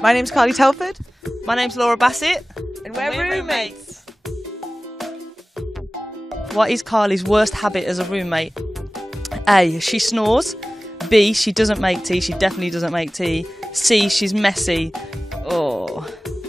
My name's Carly Telford. My name's Laura Bassett. And we're, we're roommates. What is Carly's worst habit as a roommate? A. She snores. B. She doesn't make tea. She definitely doesn't make tea. C. She's messy. Oh,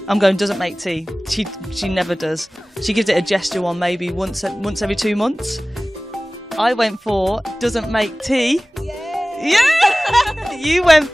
I'm going doesn't make tea. She she never does. She gives it a gesture one maybe once once every two months. I went for doesn't make tea. Yeah. you went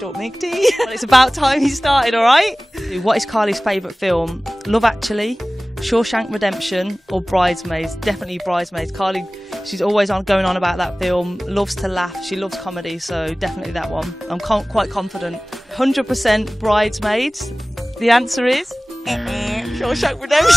don't make tea. well, it's about time he started. All right. What is Carly's favourite film? Love Actually. Shawshank Redemption or Bridesmaids. Definitely Bridesmaids. Carly, she's always on going on about that film. Loves to laugh. She loves comedy, so definitely that one. I'm com- quite confident. 100% Bridesmaids. The answer is Shawshank Redemption.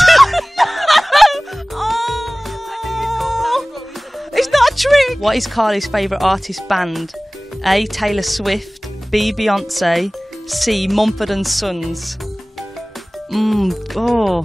oh, it's not a trick. What is Carly's favourite artist band? A. Taylor Swift. B. Beyonce. C. Mumford and Sons. Mmm. Oh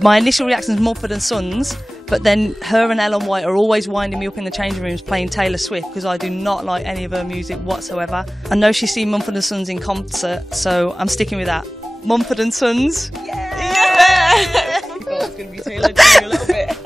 my initial reaction is Mumford and Sons, but then her and Ellen White are always winding me up in the changing rooms playing Taylor Swift because I do not like any of her music whatsoever. I know she's seen Mumford and Sons in concert, so I'm sticking with that. Mumford and Sons. Yeah! it's going to be Taylor a little bit.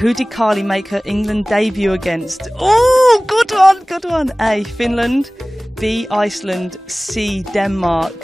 Who did Carly make her England debut against? Oh, good one, good one. A. Finland. B. Iceland. C. Denmark.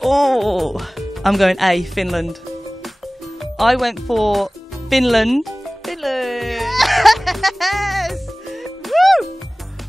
Oh, I'm going A. Finland. I went for Finland. Finland. Yes! Woo!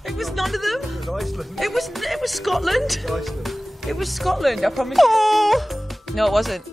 It was none of them. It was Iceland. It was it was Scotland. Iceland. It was Scotland. I promise. Oh. No, it wasn't.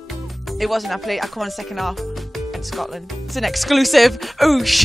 It wasn't. I played. I come on a second half in Scotland. It's an exclusive. Oh, Oosh.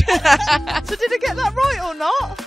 So did I get that right or not?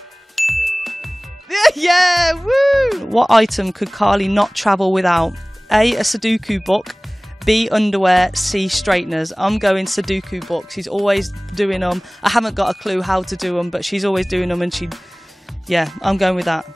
Yeah, yeah, woo! What item could Carly not travel without? A. A Sudoku book. B. Underwear. C. Straighteners. I'm going Sudoku book. She's always doing them. I haven't got a clue how to do them, but she's always doing them, and she, yeah, I'm going with that.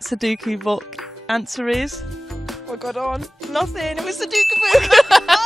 Sudoku book. Answer is oh, what got on? Nothing. It was Duke of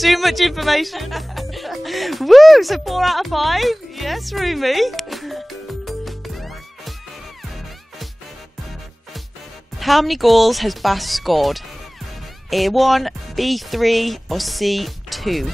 too much information. Woo! So four out of five. Yes, Rumi. How many goals has Bass scored? A1, B3, or C2?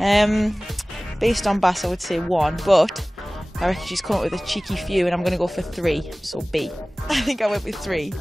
Um, based on Bass, I would say one, but I reckon she's come up with a cheeky few, and I'm going to go for three, so B. I think I went with three.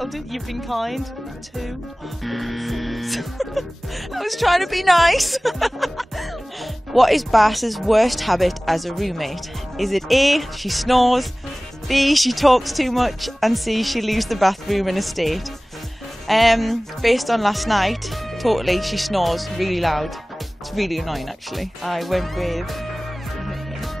Oh, did, you've been kind. Two. I was trying to be nice. what is Bass's worst habit as a roommate? Is it A, she snores, B, she talks too much, and C, she leaves the bathroom in a state? Um, based on last night, totally, she snores really loud. It's really annoying, actually. I went with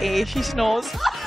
A, she snores.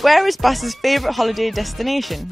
Where is Bass's favourite holiday destination?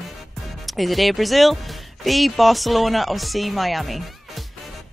Is it A, Brazil, B, Barcelona, or C, Miami?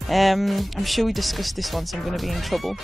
Um, I'm sure we discussed this so I'm going to be in trouble.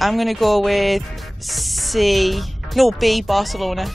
I'm going to go with C, no, B, Barcelona,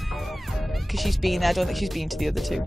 because she's been there. I don't think she's been to the other two.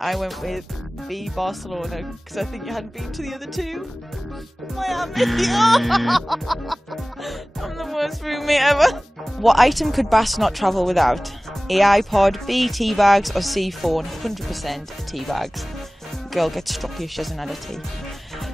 I went with B, Barcelona, because I think you hadn't been to the other two. Miami. I'm the worst roommate ever. What item could Bass not travel without? A iPod, B tea bags, or C phone? 100% tea bags. Girl gets stroppy if she hasn't had a tea.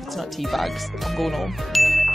It's not tea bags. I'm going home.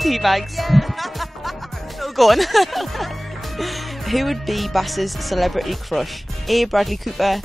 Tea bags. Still going. Who would be Bass's celebrity crush? A. Bradley Cooper,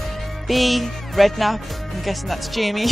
B. Redknapp. I'm guessing that's Jamie,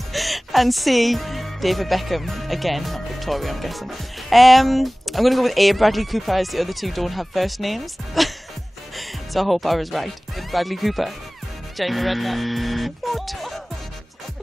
and C. David Beckham. Again, not Victoria. I'm guessing. Um, I'm going to go with A. Bradley Cooper, as the other two don't have first names. so I hope I was right. With Bradley Cooper. Jamie Redknapp. What?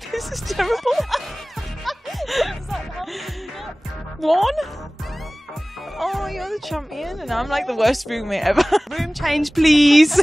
this is terrible. One? Oh, you're the champion, and I'm like the worst roommate ever. Room change, please.